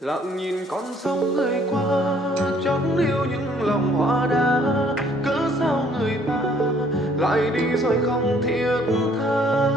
lặng nhìn con sông người qua chót yêu những lòng hoa đá. Cớ sao người ta lại đi rồi không thiết tha?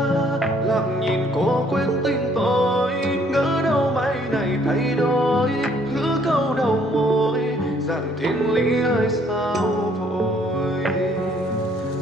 Lặng nhìn cô quên tình tôi, ngỡ đâu mai này thay đổi. Hứa câu đầu môi, dặn thiên lý ơi sao vội?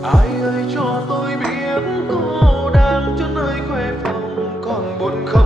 Ai ơi cho tôi biết cô đang chốn nơi khuê phòng, còn buồn không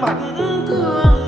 mắt thương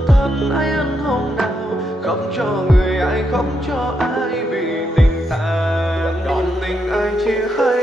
thân ai ân hồng nào không cho người ai không cho ai vì tình tàn đòn tình ai chia hai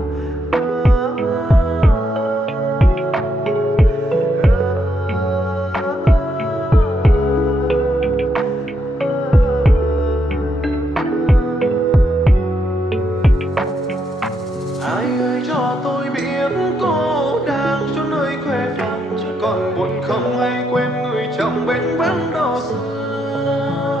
bên vẫn đó xưa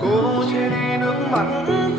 cô che đi nước mắt thương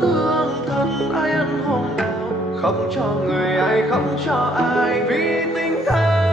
thân ai ân hôm nào khóc cho người ai khóc cho ai vì tình tha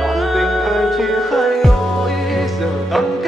đòn tình ai chia hai lối giờ tâm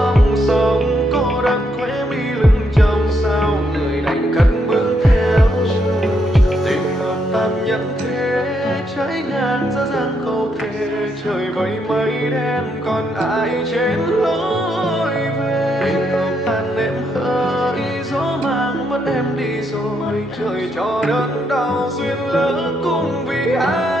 trời vẫy mây đen còn ai trên lối về? Không tan em hỡi gió mang mất em đi rồi. Trời cho đớn đau, duyên lỡ cùng vì ai?